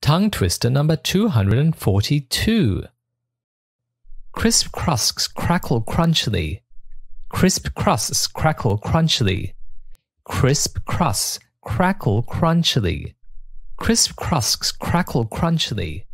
Tongue twister number 242. Crisp crusts crackle crunchily. Crisp crusts crackle crunchily. Crisp crusts crackle crunchily. Crisp crusts crackle crunchily.